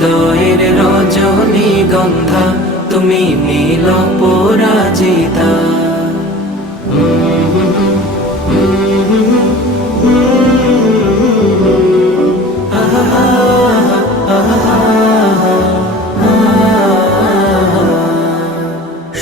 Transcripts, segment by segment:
হৃদয়ের রজনী গন্ধা তুমি নীল পরাজিতা।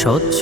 স্বচ্ছ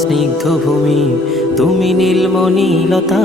স্নিগ্ধ ভূমি তুমি নীলমণিলতা।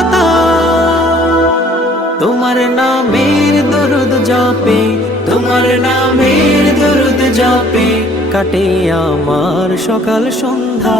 জপে, তোমার নামের দরুদ জপে, কাটে আমার সকাল সন্ধ্যা।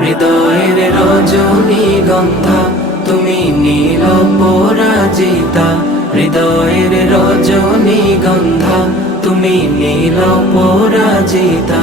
হৃদয়ের রজনী গন্ধা, তুমি নীল পরাজিতা। হৃদয়ের রজনী গন্ধা, তুমি নীল পরাজিতা।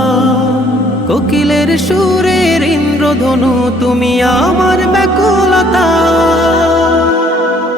সুরের ইন্দ্রধনু, তুমি আমার ব্যাকুলতা।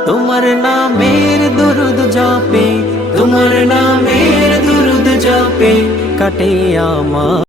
তোমার নামের দরুদ জপে, তোমার নামের দরুদ জপে, কাটে আমার